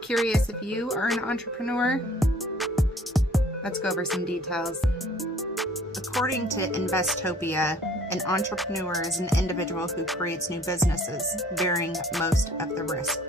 Curious if you are an entrepreneur? Let's go over some details. According to Investopedia, an entrepreneur is an individual who creates new businesses, bearing most of the risk,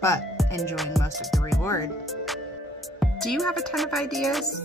but enjoying most of the reward. Do you have a ton of ideas,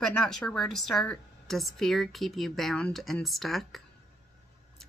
but not sure where to start? Does fear keep you bound and stuck?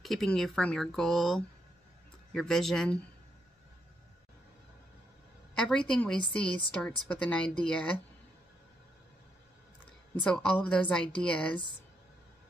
Keeping you from your goal, your vision? Everything we see starts with an idea. And so all of those ideas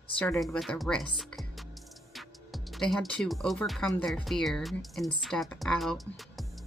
started with a risk. They had to overcome their fear and step out,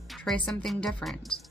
try something different.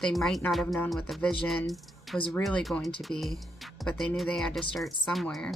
They might not have known what the vision was really going to be, but they knew they had to start somewhere.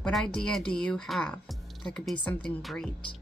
What idea do you have that could be something great?